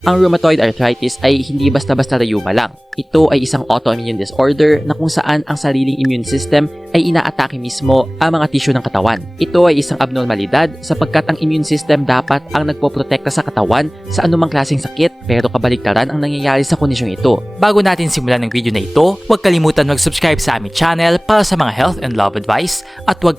Ang rheumatoid arthritis ay hindi basta-basta rayuma lang. Ito ay isang autoimmune disorder na kung saan ang sariling immune system ay inaatake mismo ang mga tissue ng katawan. Ito ay isang abnormalidad sapagkat ang immune system dapat ang nagpoprotekta sa katawan sa anumang klaseng sakit pero kabaligtaran ang nangyayari sa kondisyong ito. Bago natin simulan ng video na ito, huwag kalimutan mag-subscribe sa aming channel para sa mga health and love advice at huwag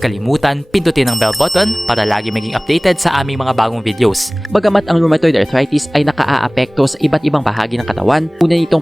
kalimutan pindutin ang bell button para lagi maging updated sa aming mga bagong videos. Bagamat ang rheumatoid arthritis ay nakaaapekto sa iba't ibang bahagi ng katawan, una nitong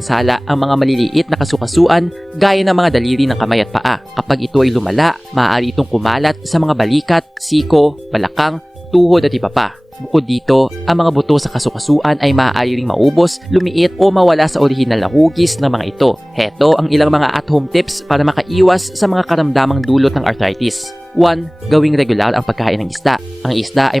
pinipinsala ang mga maliliit na kasukasuan gaya ng mga daliri ng kamay at paa. Kapag ito ay lumala, maaari itong kumalat sa mga balikat, siko, balakang, tuhod at iba pa. Bukod dito, ang mga buto sa kasukasuan ay maaari ring maubos, lumiit o mawala sa orihinal na hugis ng mga ito. Heto ang ilang mga at-home tips para makaiwas sa mga karamdamang dulot ng arthritis. 1. Gawing regular ang pagkain ng isda. Ang isda ay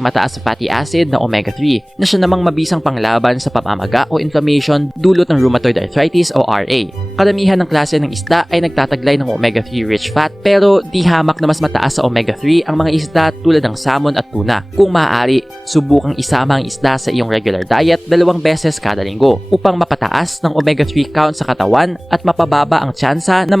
mataas sa fatty acid na omega-3 na siya namang mabisang panglaban sa pamamaga o inflammation dulot ng rheumatoid arthritis o RA. Karamihan ng klase ng isda ay nagtataglay ng omega-3 rich fat pero di hamak na mas mataas sa omega-3 ang mga isda tulad ng salmon at tuna. Kung maaari, subukang isama ang isda sa iyong regular diet dalawang beses kada linggo upang mapataas ng omega-3 count sa katawan at mapababa ang tsansa na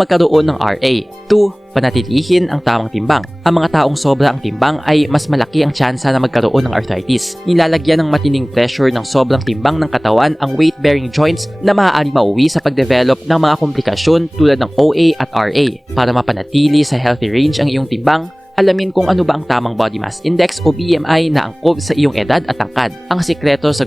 magkaroon ng RA. 2 panatilihin ang tamang timbang. Ang mga taong sobra ang timbang ay mas malaki ang tsansa na magkaroon ng arthritis. Nilalagyan ng matinding pressure ng sobrang timbang ng katawan ang weight-bearing joints na maaari mauwi sa pagdevelop ng mga komplikasyon tulad ng OA at RA. Para mapanatili sa healthy range ang iyong timbang, alamin kung ano ba ang tamang body mass index o BMI na angkop sa iyong edad at tangkad. Ang sikreto sa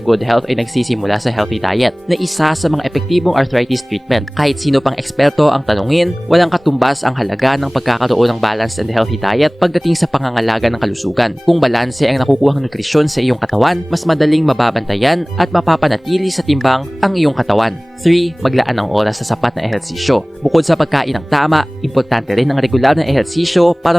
good health ay nagsisimula sa healthy diet na isa sa mga epektibong arthritis treatment. Kahit sino pang eksperto ang tanungin, walang katumbas ang halaga ng pagkakaroon ng balanced and healthy diet pagdating sa pangangalaga ng kalusugan. Kung balanse ang nakukuhang nutrisyon sa iyong katawan, mas madaling mababantayan at mapapanatili sa timbang ang iyong katawan. 3. Maglaan ng oras sa sapat na ehersisyo. Bukod sa pagkain ng tama, importante rin ang regular na ehersisyo para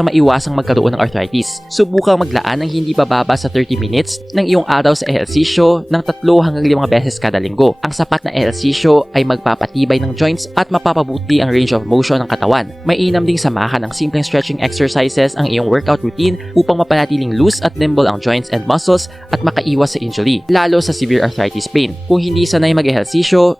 maiwasang magkaroon ng arthritis. Subukang maglaan ng hindi bababa sa 30 minutes ng iyong araw sa ehersisyo ng 3 hanggang 5 beses kada linggo. Ang sapat na ehersisyo ay magpapatibay ng joints at mapapabuti ang range of motion ng katawan. Mainam ding samahan ng simpleng stretching exercises ang iyong workout routine upang mapanatiling loose at nimble ang joints and muscles at makaiwas sa injury, lalo sa severe arthritis pain. Kung hindi sanay mag-ehersisyo,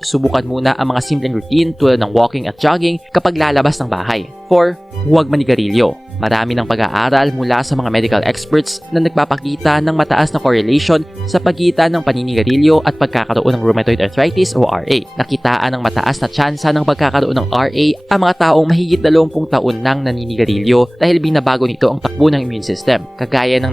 subukan muna ang mga simpleng routine tulad ng walking at jogging kapag lalabas ng bahay. 4. Huwag manigarilyo. Marami ng pag-aaral mula sa mga medical experts na nagpapakita ng mataas na correlation sa pagitan ng paninigarilyo at pagkakaroon ng rheumatoid arthritis o RA. Nakitaan ng mataas na tsansa ng pagkakaroon ng RA ang mga taong mahigit 20 taon nang naninigarilyo dahil binabago nito ang takbo ng immune system. Kagaya ng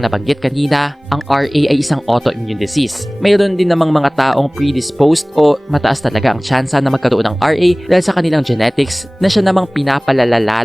nabanggit kanina, ang RA ay isang autoimmune disease. Mayroon din namang mga taong predisposed o mataas talaga ang tsansa na magkaroon ng RA dahil sa kanilang genetics na siya namang pinapalala